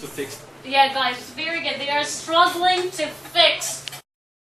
to fix. Yeah, guys, very good. They are struggling to fix.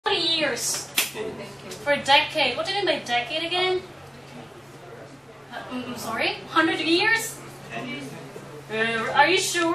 How many years? For a decade. What do you mean by decade again? Uh, mm, I'm sorry? 100 years? Uh, are you sure?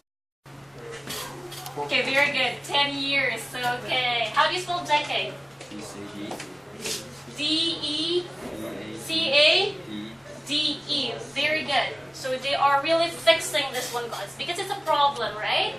Okay, very good. 10 years. Okay. How do you spell decade? D E C A D E. Very good. So they are really fixing this one, guys, because it's a problem, right?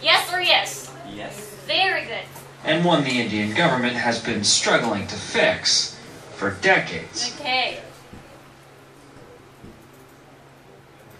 Yes or yes? Yes. Very good. and one the Indian government has been struggling to fix for decades. Okay.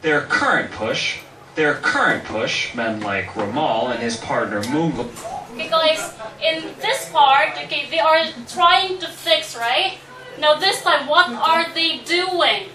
Their current push, their current push, men like Ramal and his partner Mungal, Okay, guys, in this part, okay, they are trying to fix, right? Now this time, what are they doing?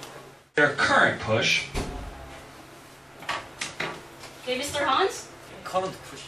their current push, Okay, Mr. Hans? Current push.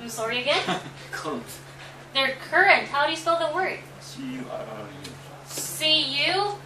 I'm sorry again? Current. They're current, how do you spell the word? C U R R E. C-U-R-R-E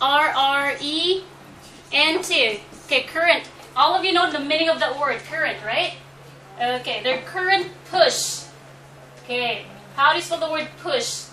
R R E N T. N T. Okay, current. All of you know the meaning of that word, current, right? Okay, they're current push. Okay, how do you spell the word push?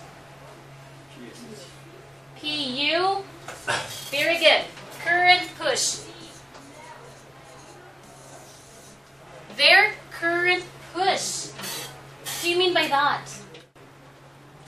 P Their current push. What do you mean by that?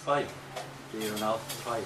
Try. They are now trying.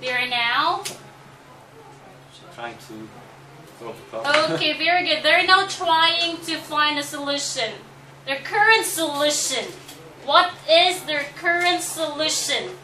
They are now. Trying to solve the problem. Okay, very good. They're now trying to find a solution. Their current solution. What is their current solution?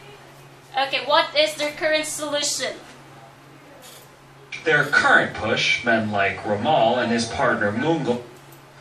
Okay, what is their current solution? their current push, men like Ramal and his partner Mungal,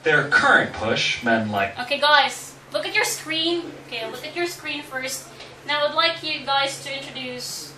their current push, men like Okay, guys, look at your screen. Okay, look at your screen first. Now, I'd like you guys to introduce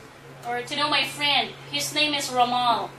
or to know my friend. His name is Ramal.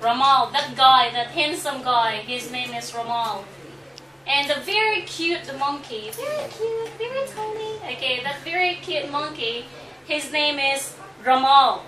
Ramal, that guy, that handsome guy, his name is Ramal. And the very cute monkey, very cute, very tiny. Okay, that very cute monkey, his name is Ramal.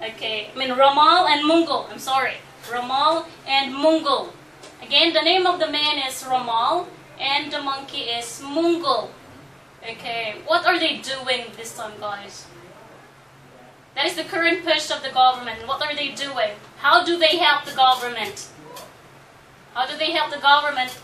Okay, I mean Ramal and Mungo, I'm sorry, Ramal and Mungal. Again, the name of the man is Ramal, and the monkey is Mungal. Okay, what are they doing this time, guys? That is the current push of the government. What are they doing? How do they help the government? How do they help the government?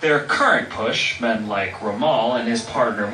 their current push, men like Ramal and his partner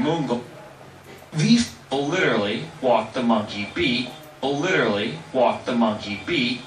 we will literally walk the monkey beat, literally walk the monkey beat,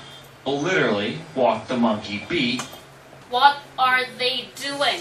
literally walk the monkey beat, what are they doing?